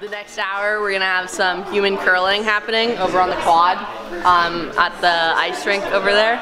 The next hour, we're gonna have some human curling happening over on the quad um, at the ice rink over there,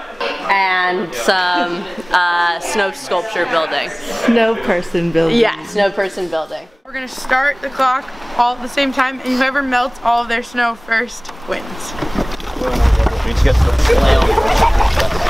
and some uh, snow sculpture building. Snow person building. Yeah, snow person building. We're gonna start the clock all at the same time, and whoever melts all of their snow first wins.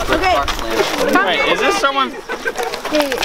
Okay. Wait, is this someone's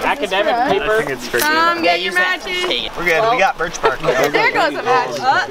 academic paper? I think it's for Come get your matches. We're good. We got Birch Bark. There goes a match. Uh,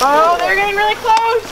oh, they're getting really close.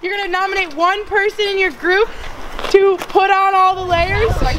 You're gonna nominate one person in your group to put on all the layers. Oh Wait,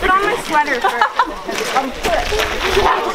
put on my sweater first.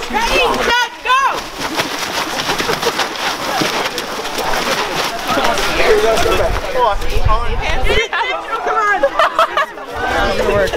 Ready, set, go! Come on. I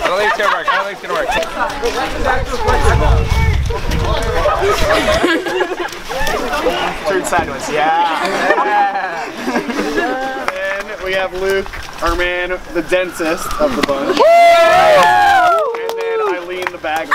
don't it's gonna work. I don't think it's gonna work. Turn sideways. Yeah. then we have Luke, our man, the densest of the bunch. and then Eileen, the bag.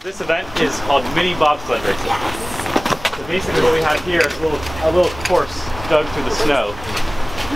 This event is called mini bobsled racing. So basically what we have here is a little, a little course dug through the snow.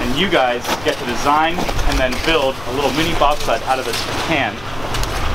And you guys get to design and then build a little mini bobsled out of this can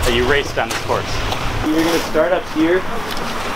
that you race down this course. You're gonna start up here,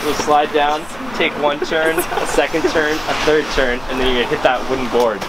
you'll slide down, take one turn, a second turn, a third turn, and then you're gonna hit that wooden board.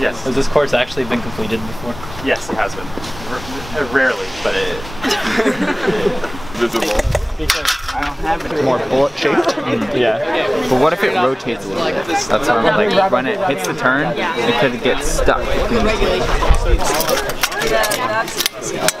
Yes, Has this course actually been completed before? yes, it has been. R- rarely, but it, Visible. More bullet shaped. Yeah. But what if it rotates a little bit? That's what I'm like. When it hits the turn, it could get stuck between the two.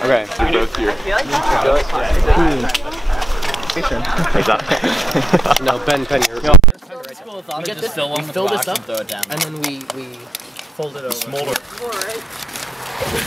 Okay. Both here. No, Ben, Ben, you're. We get this, we fill this up, and then we, we fold it over. smolder.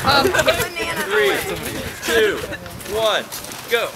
Um, two, one, go.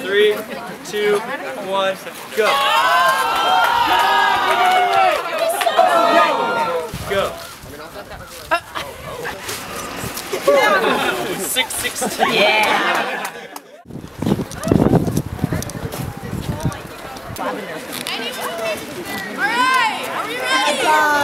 Three, two, one, go. Go. Six sixteen. Alright, are we ready?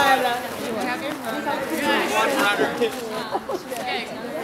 すげえ。